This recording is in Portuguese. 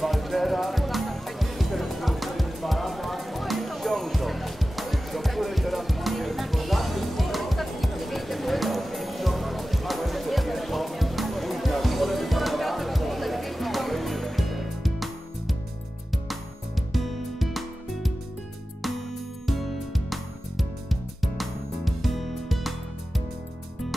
Valtera.